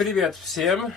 Привет всем.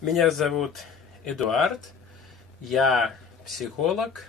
Меня зовут Эдуард. Я психолог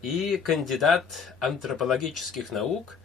и кандидат антропологических наук.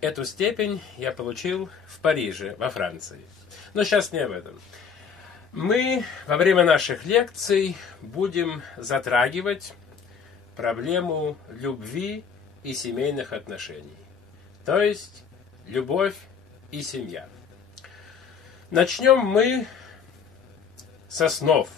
Эту степень я получил в Париже, во Франции. Но сейчас не об этом. Мы во время наших лекций будем затрагивать проблему любви и семейных отношений. То есть любовь и семья. Начнем мы с основ,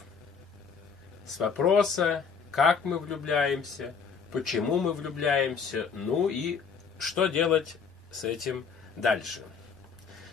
с вопроса, как мы влюбляемся, почему мы влюбляемся, ну и что делать с этим дальше.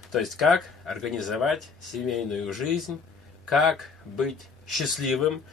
То есть как организовать семейную жизнь, как быть счастливым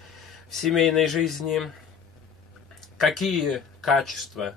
в семейной жизни, какие качества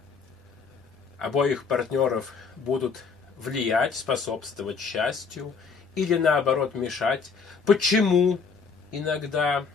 обоих партнеров будут влиять, способствовать счастью или наоборот мешать, почему иногда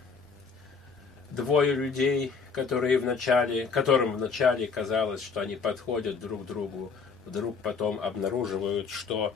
двое людей, которые вначале, которым вначале казалось, что они подходят друг другу, вдруг потом обнаруживают, что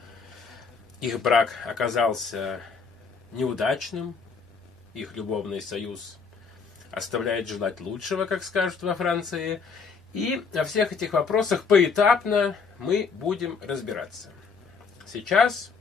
их брак оказался неудачным, их любовный союз оставляет желать лучшего, как скажут во Франции. И о всех этих вопросах поэтапно мы будем разбираться. Сейчас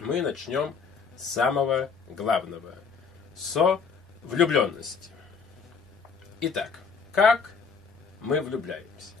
мы начнем с самого главного – со влюбленности. Итак, как мы влюбляемся?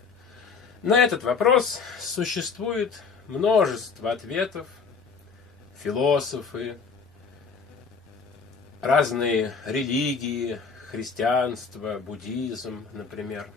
На этот вопрос существует множество ответов. Философы, разные религии, христианство, буддизм, например,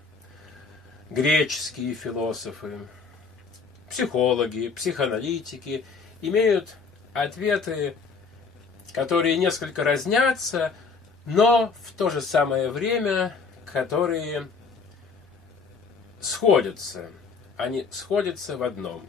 греческие философы, психологи, психоаналитики имеют ответы, которые несколько разнятся, но в то же самое время, которые сходятся. Они сходятся в одном.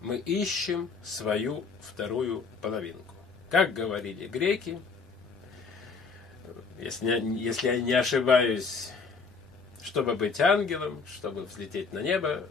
Мы ищем свою вторую половинку. Как говорили греки, если, если я не ошибаюсь, чтобы быть ангелом, чтобы взлететь на небо,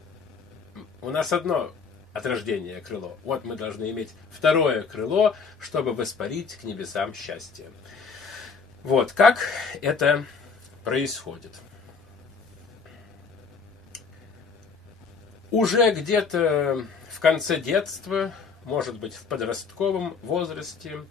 у нас одно от рождения крыло. Вот мы должны иметь второе крыло, чтобы воспарить к небесам счастья. Вот как это происходит. Уже где-то в конце детства, может быть, в подростковом возрасте,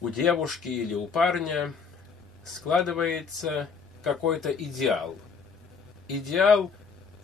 у девушки или у парня складывается какой-то идеал. Идеал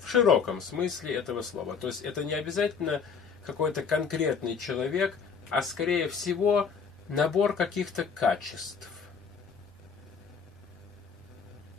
в широком смысле этого слова. То есть это не обязательно какой-то конкретный человек, а скорее всего набор каких-то качеств.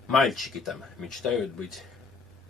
Мальчики там мечтают быть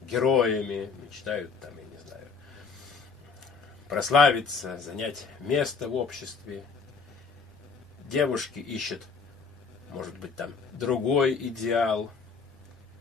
героями, мечтают там, я не знаю, прославиться, занять место в обществе, девушки ищут, может быть, там другой идеал,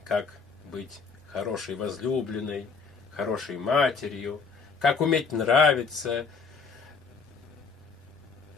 как быть хорошей возлюбленной, хорошей матерью, как уметь нравиться.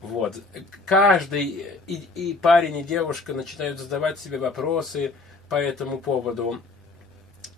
Вот. Каждый и, и парень, и девушка начинают задавать себе вопросы по этому поводу.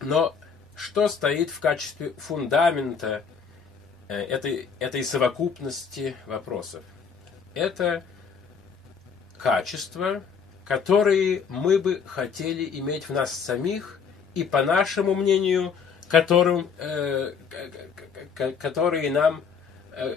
Но что стоит в качестве фундамента э, этой, этой совокупности вопросов? Это качества, которые мы бы хотели иметь в нас самих, и по нашему мнению, которым, э, которые нам, э,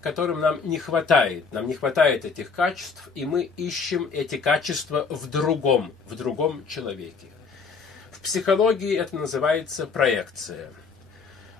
которым нам не хватает. Нам не хватает этих качеств, и мы ищем эти качества в другом, в другом человеке. В психологии это называется проекция.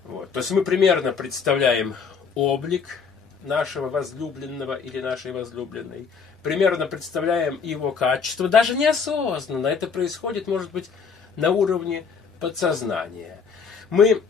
Вот. То есть мы примерно представляем облик нашего возлюбленного или нашей возлюбленной, примерно представляем его качество, даже неосознанно. Это происходит, может быть, на уровне подсознания. Мы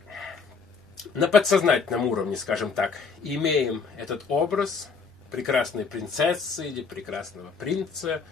на подсознательном уровне, скажем так, имеем этот образ прекрасной принцессы или прекрасного принца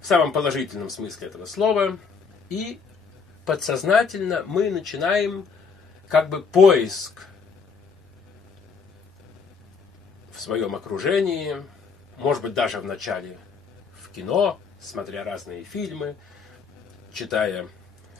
в самом положительном смысле этого слова. И подсознательно мы начинаем как бы поиск в своем окружении, может быть, даже в начале в кино, смотря разные фильмы, читая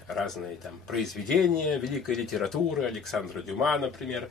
разные там произведения великой литературы, Александра Дюма, например.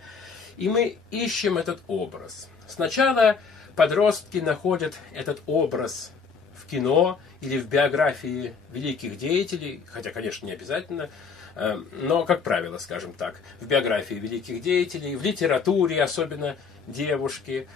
И мы ищем этот образ. Сначала подростки находят этот образ в кино или в биографии великих деятелей, хотя, конечно, не обязательно, э, но, как правило, скажем так, в биографии великих деятелей, в литературе, особенно девушки.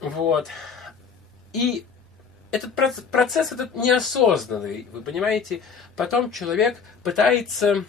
Вот. И этот процесс этот неосознанный, вы понимаете, потом человек пытается,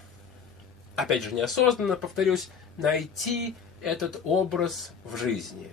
опять же неосознанно, повторюсь, найти этот образ в жизни.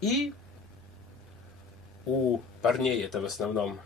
И у парней это в основном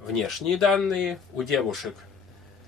внешние данные, у девушек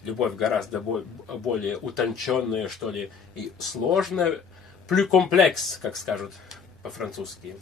любовь гораздо более утонченная, что ли, и сложная, plus complexe, как скажут по-французски.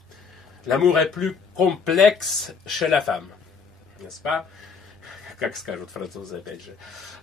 L'amour est plus complexe chez la femme. N'est-ce pas? Как скажут французы, опять же.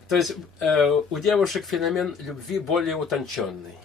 То есть э, у девушек феномен любви более утонченный.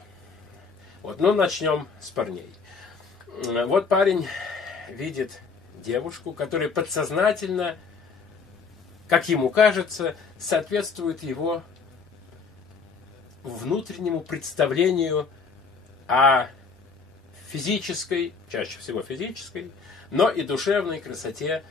Вот, ну начнем с парней. Вот парень видит девушку, которая подсознательно, как ему кажется, соответствует его внутреннему представлению о физической, чаще всего физической, но и душевной красоте,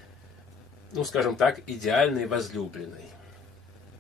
ну, скажем так, идеальной возлюбленной.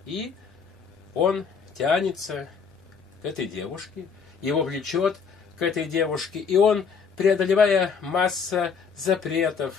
И он тянется к этой девушке, его влечет к этой девушке, и он, преодолевая масса запретов,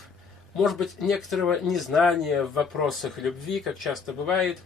может быть, некоторого незнания в вопросах любви, как часто бывает,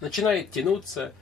начинает тянуться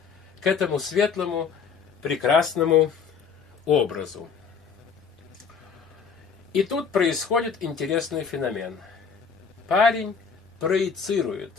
к этому светлому, прекрасному образу. И тут происходит интересный феномен. Парень проецирует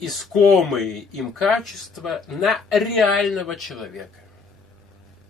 искомые им качества на реального человека.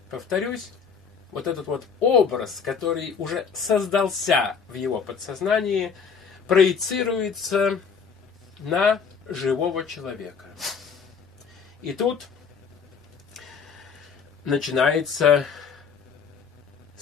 Повторюсь, вот этот вот образ, который уже создался в его подсознании, проецируется на живого человека. И тут начинается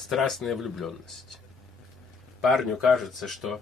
страстная влюбленность. Парню кажется, что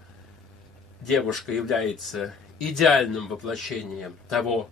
девушка является идеальным воплощением того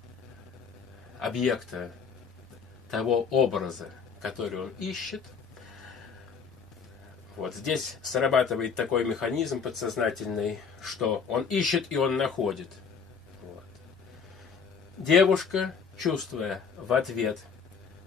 объекта, того образа, который он ищет. Вот здесь срабатывает такой механизм подсознательный, что он ищет и он находит. Вот. Девушка, чувствуя в ответ,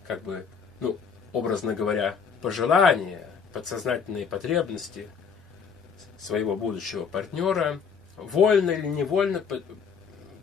как бы, ну, образно говоря, пожелание, подсознательные потребности своего будущего партнера, вольно или невольно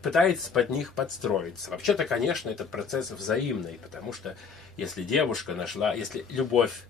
пытается под них подстроиться. Вообще-то, конечно, этот процесс взаимный, потому что если девушка нашла, если любовь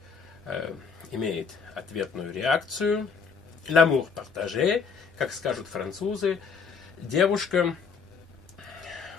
э, имеет ответную реакцию, l'amour partagé, как скажут французы, девушка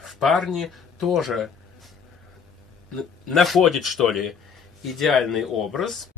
в парне тоже находит, что ли, идеальный образ,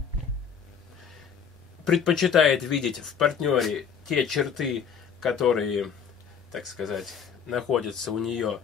предпочитает видеть в партнере те черты, которые, так сказать, находятся у нее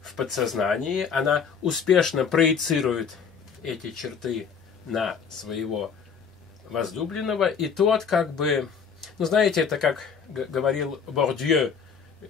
в подсознании. Она успешно проецирует эти черты на своего возлюбленного, и тот как бы, ну знаете, это как говорил Бордье,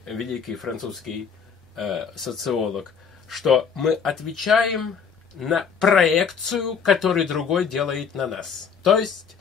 великий французский э, социолог, что мы отвечаем на проекцию, которую другой делает на нас. То есть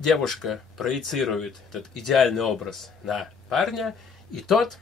девушка проецирует этот идеальный образ на парня, и тот,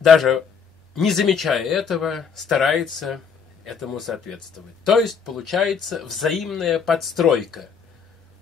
даже не замечая этого, старается этому соответствовать. То есть получается взаимная подстройка.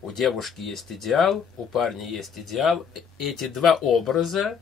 У девушки есть идеал, у парня есть идеал. Эти два образа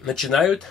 начинают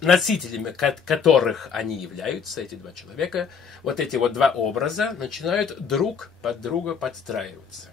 носителями которых они являются, эти два человека, вот эти вот два образа начинают друг под друга подстраиваться.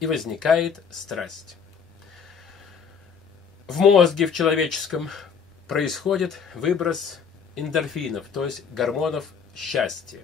И возникает страсть. В мозге в человеческом происходит выброс эндорфинов, то есть гормонов счастья.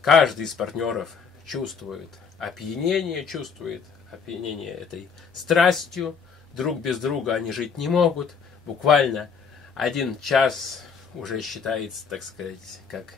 Каждый из партнеров чувствует опьянение, чувствует опьянение этой страстью. Друг без друга они жить не могут. Буквально один час уже считается, так сказать, как,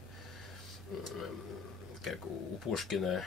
как у Пушкина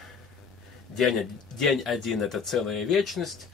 день, день один это целая вечность.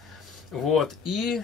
Вот. И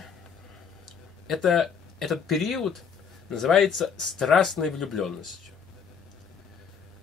это, этот период называется страстной влюбленностью.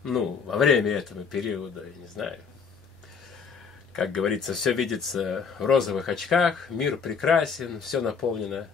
ну, во время этого периода, я не знаю. Как говорится, все видится в розовых очках, мир прекрасен, все наполнено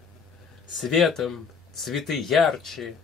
светом, цветы ярче,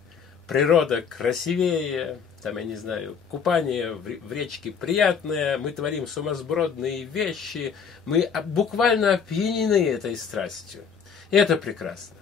природа красивее, там, я не знаю, купание в речке приятное, мы творим сумасбродные вещи, мы буквально опьянены этой страстью. И это прекрасно.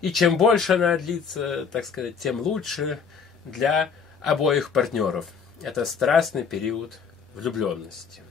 И чем больше она длится, так сказать, тем лучше для обоих партнеров. Это страстный период влюбленности.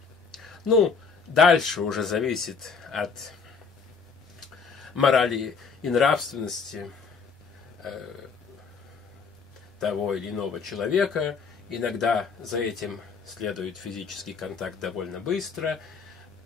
Ну, дальше уже зависит от морали и нравственности того или иного человека. Иногда за этим следует физический контакт довольно быстро.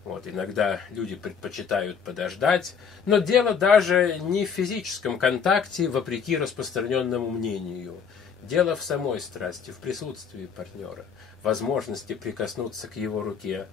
Вот, иногда люди предпочитают подождать. Но дело даже не в физическом контакте, вопреки распространенному мнению. Дело в самой страсти, в присутствии партнера, возможности прикоснуться к его руке,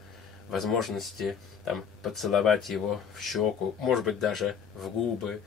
возможности там, поцеловать его в щеку, может быть, даже в губы,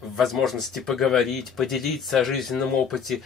возможности поговорить, поделиться о жизненном опыте.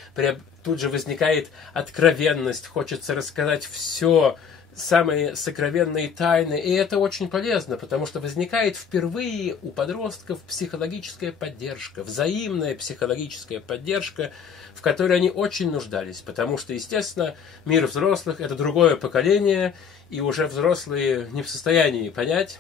Тут же возникает откровенность, хочется рассказать все, самые сокровенные тайны. И это очень полезно, потому что возникает впервые у подростков психологическая поддержка, взаимная психологическая поддержка, в которой они очень нуждались. Потому что, естественно, мир взрослых – это другое поколение, и уже взрослые не в состоянии понять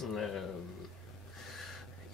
э,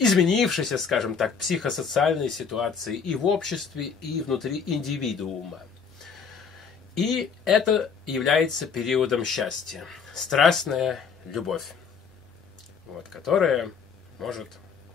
изменившейся, скажем так, психосоциальной ситуации и в обществе, и внутри индивидуума. И это является периодом счастья. Страстная любовь, вот, которая может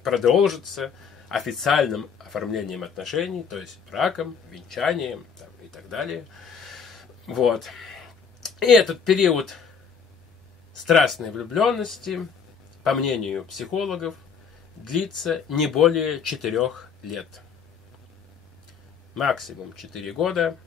продолжиться официальным оформлением отношений, то есть браком, венчанием там, и так далее. Вот. И этот период страстной влюбленности, по мнению психологов, длится не более четырех лет. Максимум 4 года.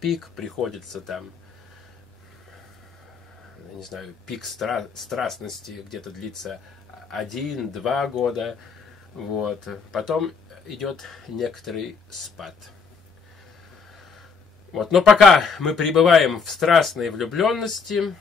Пик приходится там, не знаю, пик стра- страстности где-то длится 1-2 года. Вот. Потом идет некоторый спад. Вот. Но пока мы пребываем в страстной влюбленности,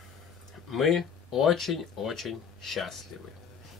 мы очень-очень счастливы.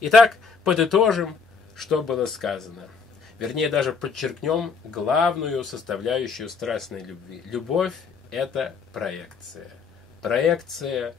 Итак, подытожим что было сказано. Вернее, даже подчеркнем главную составляющую страстной любви. Любовь – это проекция. Проекция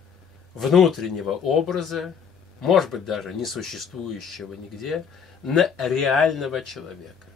внутреннего образа, может быть, даже не существующего нигде, на реального человека.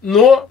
Но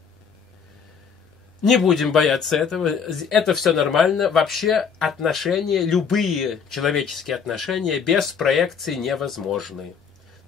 не будем бояться этого. Это все нормально. Вообще отношения, любые человеческие отношения без проекции невозможны.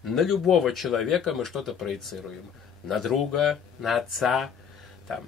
На любого человека мы что-то проецируем. На друга, на отца, там,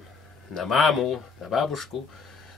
на маму, на бабушку,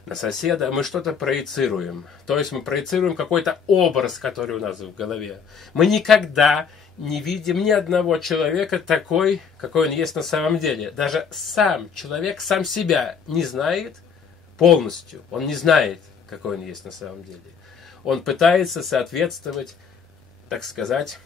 на соседа. Мы что-то проецируем. То есть мы проецируем какой-то образ, который у нас в голове. Мы никогда не видим ни одного человека такой, какой он есть на самом деле. Даже сам человек сам себя не знает полностью. Он не знает, какой он есть на самом деле. Он пытается соответствовать, так сказать,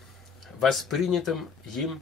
воспринятым им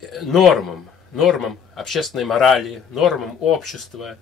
э, нормам, нормам общественной морали, нормам общества,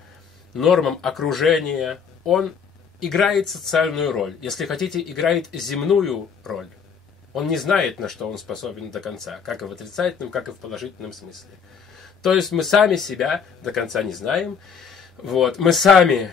нормам окружения, он играет социальную роль. Если хотите, играет земную роль. Он не знает, на что он способен до конца, как и в отрицательном, как и в положительном смысле. То есть мы сами себя до конца не знаем. Вот. Мы сами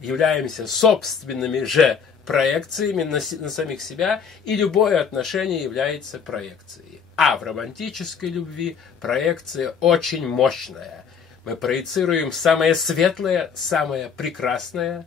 являемся собственными же проекциями на, на самих себя, и любое отношение является проекцией. А в романтической любви проекция очень мощная. Мы проецируем самое светлое, самое прекрасное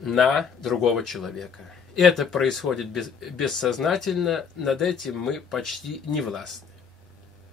на другого человека. Это происходит без, бессознательно, над этим мы почти не властны.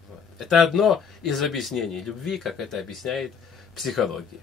Вот. Это одно из объяснений любви, как это объясняет психология.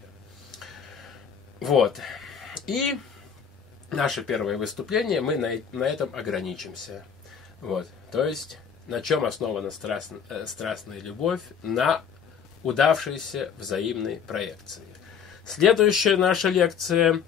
Вот. И наше первое выступление, мы на, на этом ограничимся. Вот. То есть, на чем основана страст, э, страстная любовь? На удавшейся взаимной проекции. Следующая наша лекция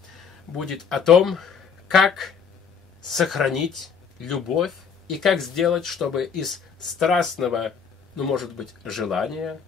будет о том, как сохранить любовь и как сделать, чтобы из страстного, ну, может быть, желания,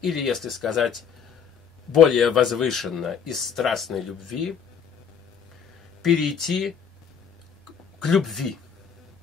или, если сказать более возвышенно из страстной любви перейти к любви.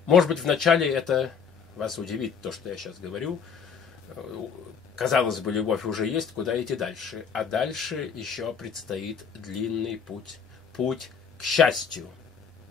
Может быть, вначале это вас удивит, то, что я сейчас говорю. Казалось бы, любовь уже есть, куда идти дальше? А дальше еще предстоит длинный путь. Путь к счастью.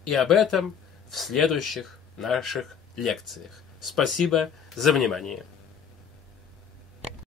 И об этом в следующих наших лекциях. Спасибо за внимание.